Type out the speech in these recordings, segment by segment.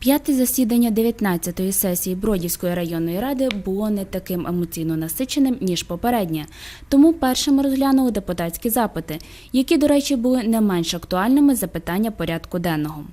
П'яте засідання 19-ї сесії Бродівської районної ради було не таким емоційно насиченим, ніж попереднє. Тому першими розглянули депутатські запити, які, до речі, були не менш актуальними за питання порядку денного.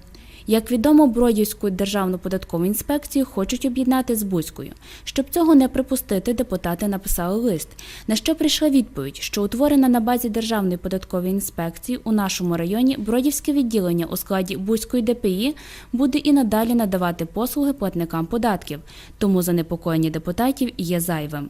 Як відомо, Бродівську державну податкову інспекцію хочуть об'єднати з Бузькою. Щоб цього не припустити, депутати написали лист, на що прийшла відповідь, що утворена на базі Державної податкової інспекції у нашому районі Бродівське відділення у складі Бузької ДПІ буде і надалі надавати послуги платникам податків, тому занепокоєння депутатів є зайвим.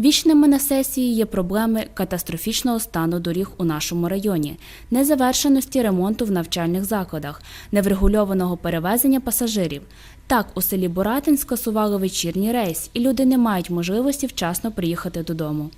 Вічними на сесії є проблеми катастрофічного стану доріг у нашому районі, незавершеності ремонту в навчальних закладах, неврегульованого перевезення пасажирів. Так, у селі Боратин скасували вечірній рейс, і люди не мають можливості вчасно приїхати додому.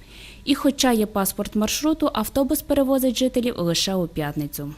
І хоча є паспорт маршруту, автобус перевозить жителів лише у п'ятницю.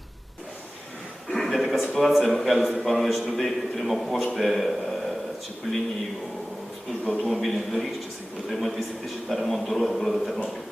Є така ситуація, Михайло Степанович Рудий отримав кошти е, чи по лінії служби автомобільних доріг, чи скільки, отримав 200 тисяч на ремонт дороги Брода Тернопіль.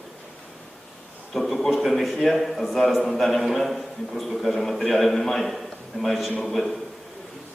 Тобто кошти в них є, а зараз на даний момент він просто каже, матеріалів немає, немає чим робити.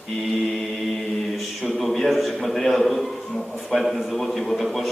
І щодо об'їжджих матеріалів тут, ну, асфальтний завод його також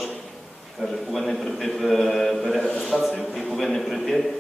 каже, повинен пройти е, переатестацію і повинен пройти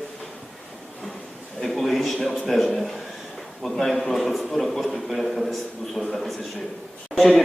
екологічне обстеження. Одна процедура коштує порядка десь до 40 тисяч гривень.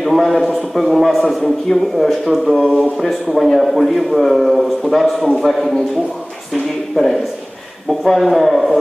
До мене поступила маса дзвінків е, щодо оприскування полів е, господарством Західний Буг в селі Переїзд. Буквально е,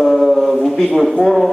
в обідню пору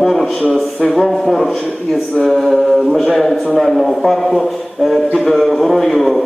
поруч з селом, поруч із межею національного парку під горою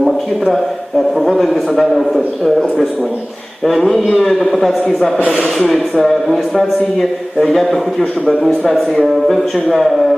Макітра проводилися дане оприскування. Е, Мій депутатський запит адресується адміністрації. Е, Я би хотів, щоб адміністрація вивчила, е,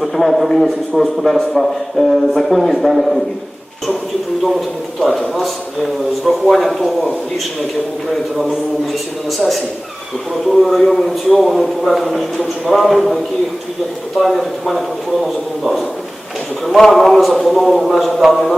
зокрема управління сільського господарства, е, законність даних робіт. Що хотів повідомити депутатів, у нас е, з врахуванням того рішення, яке було прийнято на минулому засіданні сесії, прокуратурою району ініційовано проведення міжвідомчу нараду, на якій підняти питання дотримання протокольного законодавства. Зокрема, нами заплановано в межах даної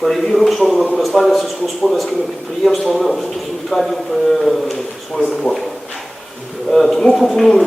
перевірок щодо використання сільськогосподарськими підприємствами хімікатів при своїй. Е, Тому пропоную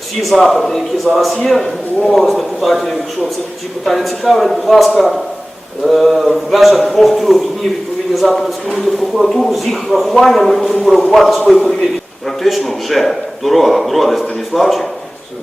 всі запити, які зараз є, кого з депутатів, якщо це ці питання цікавлять, будь ласка, е, в межах двох-трьох днів відповідні запити скеруйте в прокуратуру, з їх врахуванням ми будемо реагувати свої перевірки. Практично вже дорога Броди Станіславчик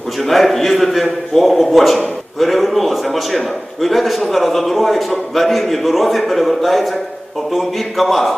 починають їздити по обочині. Перевернулася машина. Уявляєте, що зараз за дорога, якщо на рівній дорозі перевертається автомобіль КАМАЗ.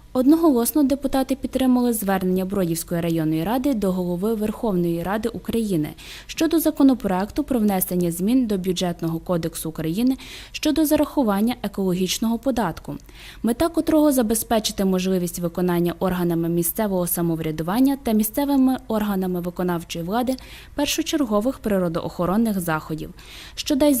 Одноголосно депутати підтримали звернення Бродівської районної ради до голови Верховної Ради України щодо законопроекту про внесення змін до бюджетного кодексу України щодо зарахування екологічного податку, мета котрого забезпечити можливість виконання органами місцевого самоврядування та місцевими органами виконавчої влади першочергових природоохоронних заходів, що дасть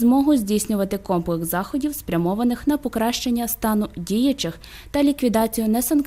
змогу здійснювати комплекс заходів, спрямованих на покращення стану діючих та ліквідацію несанкціонованих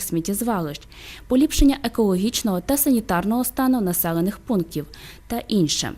сміттєзвалищ, поліпшення екологічного та санітарного стану населених пунктів та інше.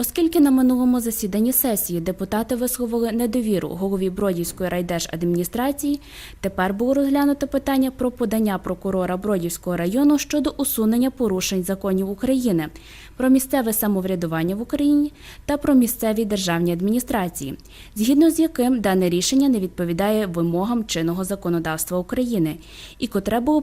Оскільки на минулому засіданні сесії депутати висловили недовіру голові Бродівської райдержадміністрації, тепер було розглянуто питання про подання прокурора Бродівського району щодо усунення порушень законів України про місцеве самоврядування в Україні та про місцеві державні адміністрації, згідно з яким дане рішення не відповідає вимогам чинного законодавства України і котре було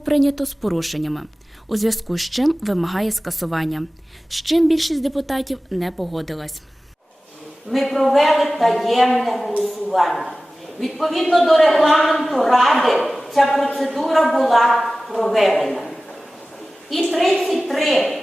прийнято з порушеннями у зв'язку з чим вимагає скасування, з чим більшість депутатів не погодилась. Ми провели таємне голосування. Відповідно до регламенту Ради ця процедура була проведена. І 33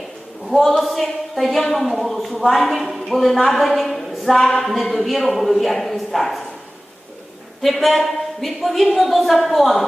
голоси в таємному голосуванні були надані за недовіру голові адміністрації. Тепер, відповідно до закону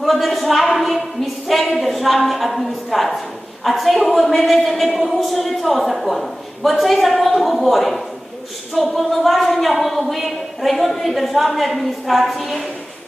про державні місцеві державні адміністрації, а цей ми не, не порушили цього закону, бо цей закон говорить, що повноваження голови районної державної адміністрації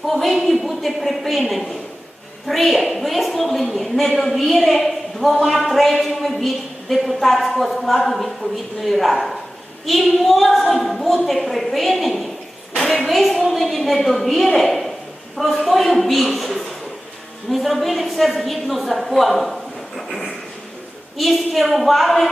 повинні бути припинені при висловленні недовіри двома третіми від депутатського складу відповідної ради. І можуть бути припинені при висловленні недовіри простою більшістю. Ми зробили все згідно закону і скерували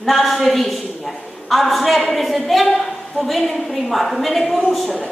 наше рішення. А вже президент повинен приймати. Ми не порушили.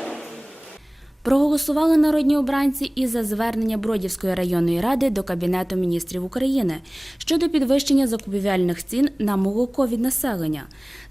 Проголосували народні обранці і за звернення Бродівської районної ради до Кабінету міністрів України щодо підвищення закупівельних цін на молоко від населення,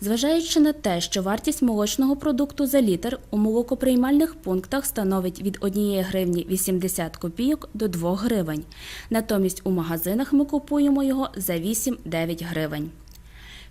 зважаючи на те, що вартість молочного продукту за літр у молокоприймальних пунктах становить від 1 гривні 80 копійок до 2 гривень. Натомість у магазинах ми купуємо його за 8-9 гривень.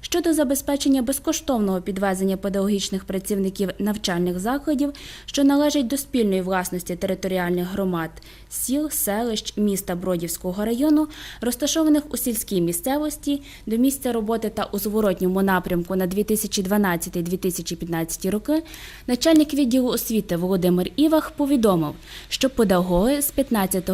Щодо забезпечення безкоштовного підвезення педагогічних працівників навчальних закладів, що належать до спільної власності територіальних громад, сіл, селищ, міста Бродівського району, розташованих у сільській місцевості, до місця роботи та у зворотньому напрямку на 2012-2015 роки, начальник відділу освіти Володимир Івах повідомив, що педагоги з 15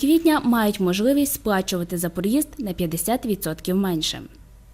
квітня мають можливість сплачувати за проїзд на 50% менше.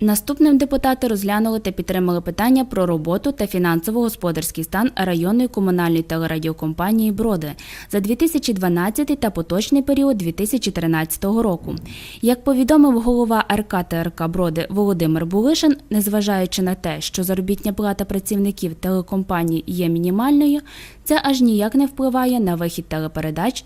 Наступним депутати розглянули та підтримали питання про роботу та фінансово-господарський стан районної комунальної телерадіокомпанії Броди за 2012 та поточний період 2013 року. Як повідомив голова РК ТРК Броди Володимир Булишин, незважаючи на те, що заробітня плата працівників телекомпанії є мінімальною, це аж ніяк не впливає на вихід телепередач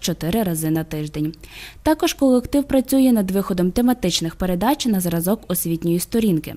чотири рази на тиждень. Також колектив працює над виходом тематичних передач на зразок освітньої сторінки.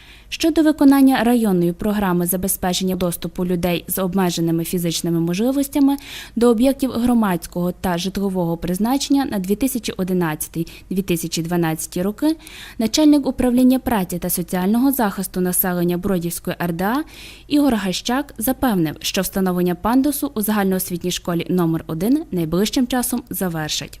Щодо виконання районної програми забезпечення доступу людей з обмеженими фізичними можливостями до об'єктів громадського та житлового призначення на 2011-2012 роки, начальник управління праці та соціального захисту населення Бродівської РДА Ігор Гащак запевнив, що встановлення пандусу у загальноосвітній школі номер 1 найближчим часом завершать.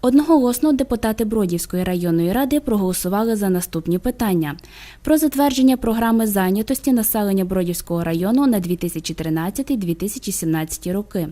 Одноголосно депутати Бродівської районної ради проголосували за наступні питання: про затвердження програми зайнятості населення Бродівського району на 2013-2017 роки,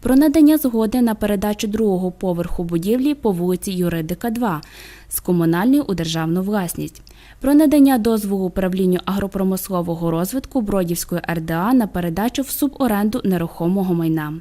про надання згоди на передачу другого поверху будівлі по вулиці Юридика 2 з комунальної у державну власність, про надання дозволу управлінню агропромислового розвитку Бродівської РДА на передачу в суборенду нерухомого майна,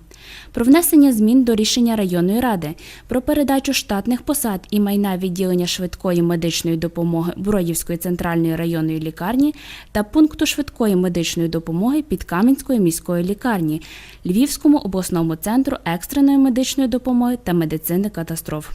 про внесення змін до рішення районної ради про передачу штатних посад і майна відділення швидкої медичної допомоги Бродівської центральної районної лікарні та пункту швидкої медичної допомоги Підкам'янської міської лікарні, Львівському обласному центру екстреної медичної допомоги та медицини катастроф.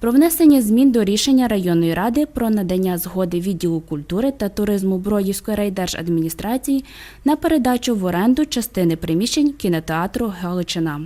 Про внесення змін до рішення районної ради про надання згоди відділу культури та туризму Бродівської райдержадміністрації на передачу в оренду частини приміщень кінотеатру Галичина.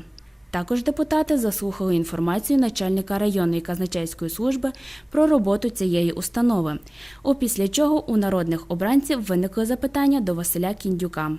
Також депутати заслухали інформацію начальника районної казначейської служби про роботу цієї установи. Опісля чого у народних обранців виникли запитання до Василя Кіндюка.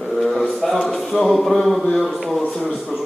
Е, З цього приводу я Руслан скажу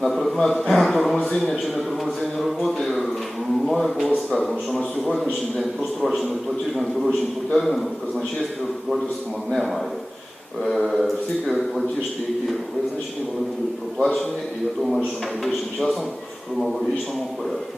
на предмет тормозіння чи не тормозіння роботи е, мною було сказано, що на сьогоднішній день прострочених платіжних доручень по терміну в казначействі в немає. Е, Всі платіжки, які визначені, вони будуть проплачені, і я думаю, що найближчим часом в хронологічному порядку.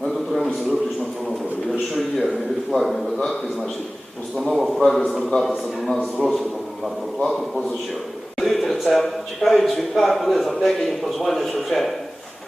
Ми дотримуємося виключно хронології. Якщо є невідкладні видатки, значить установа вправі звертатися до нас з розглядом на проплату поза чергою. Дають рецепт, чекають дзвінка, коли з аптеки їм позвонять, що вже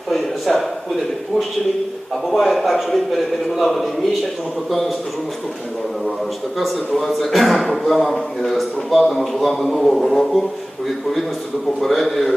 той рецепт буде відпущений. А буває так, що він перетермінований місяць. цьому питання скажу наступне, Іван Іванович. Така ситуація, проблема е, з проплатами була минулого року у відповідності до попередньої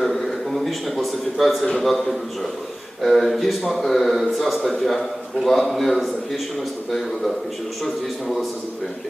економічної класифікації видатків бюджету. Е, Дійсно, е, ця стаття була не захищеною статтею видатків, через що здійснювалися затримки.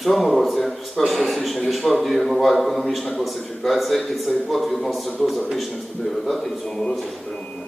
В цьому році, з 1 січня, війшла в дію нова економічна класифікація, і цей код відноситься до захищених статей видатків. В цьому році затримок немає.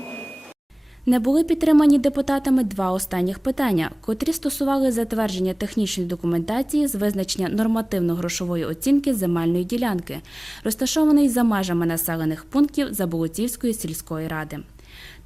Не були підтримані депутатами два останніх питання, котрі стосували затвердження технічної документації з визначення нормативно-грошової оцінки земельної ділянки, розташованої за межами населених пунктів Заболотівської сільської ради.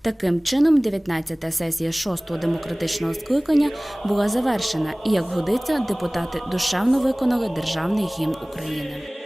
Таким чином, 19-та сесія 6-го демократичного скликання була завершена, і як годиться, депутати душевно виконали державний гімн України.